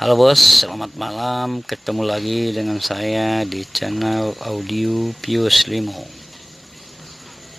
Halo bos, selamat malam. Ketemu lagi dengan saya di channel audio Pius Limo.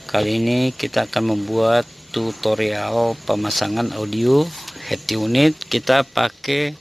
Kali ini kita akan membuat tutorial pemasangan audio head unit. Kita pakai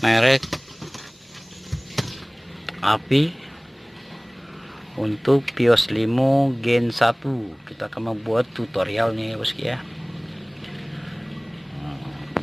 merek api untuk Pius Limo Gen 1. Kita akan membuat tutorial nih bos ya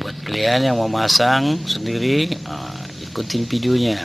buat kalian yang mau masang sendiri uh, ikutin videonya.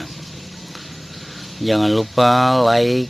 Jangan lupa like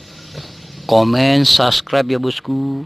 komen subscribe ya bosku.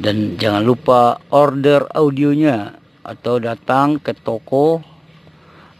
Dan jangan lupa order audionya atau datang ke toko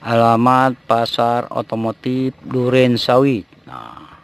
alamat pasar otomotif Duren Sawit nah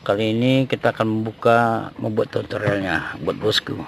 kali ini kita akan membuka membuat tutorialnya buat bosku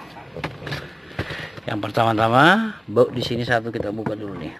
yang pertama-tama baut di sini satu kita buka dulu nih.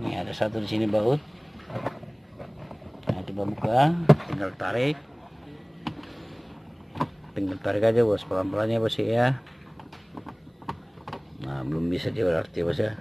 Ini ada satu di sini baut. Nah kita buka tinggal tarik. Tinggal tarik aja bos pelan-pelan ya bos ya. Nah belum bisa dia berarti bos ya.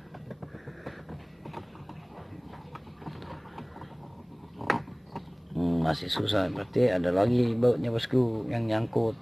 Hmm, masih susah berarti ada lagi bautnya bosku yang nyangkut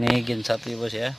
Nih gen satu ya bos ya.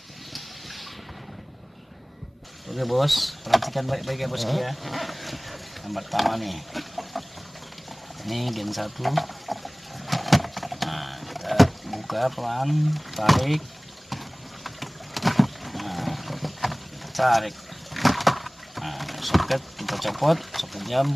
Oke bos, perhatikan baik-baik ya bos ya. Yang pertama nih. Ini gen satu. Nah, kita buka pelan, tarik. Nah, tarik. Nah, soket kita copot, soket jam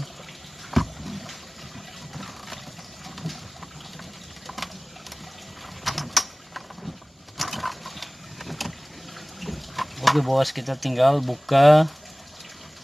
Oke bos, kita tinggal buka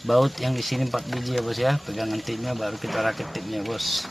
baut yang di sini 4 biji ya bos ya. Pegangan tipnya baru kita rakit tipnya bos.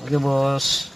Oke bos.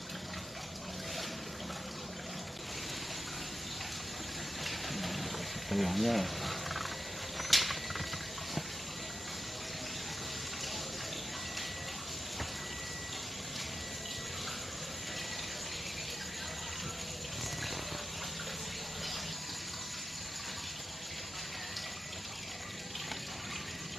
Tengahnya.